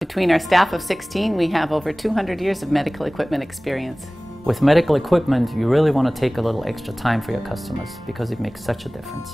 Between our staff of 16, we have over 200 years of medical equipment experience. With medical equipment, you really want to take a little extra time for your customers because it makes such a difference.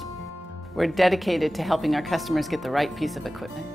We're dedicated to helping our customers get the right piece of equipment.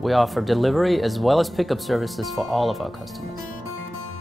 We offer delivery as well as pickup services for all of our customers.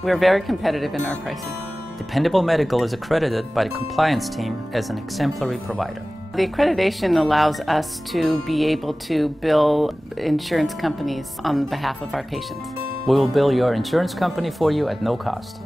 We're very competitive in our pricing. Dependable Medical is accredited by the compliance team as an exemplary provider. The accreditation allows us to be able to bill insurance companies on behalf of our patients. We will bill your insurance company for you at no cost.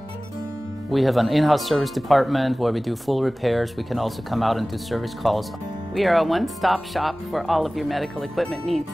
We have an in-house service department where we do full repairs. We can also come out and do service calls. We are a one-stop shop for all of your medical equipment needs.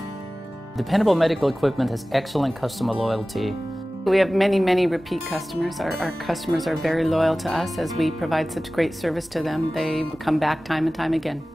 Dependable Medical Equipment has excellent customer loyalty. We have many, many repeat customers. Our, our, customers are very loyal to us as we provide such great service to them. They come back time and time again.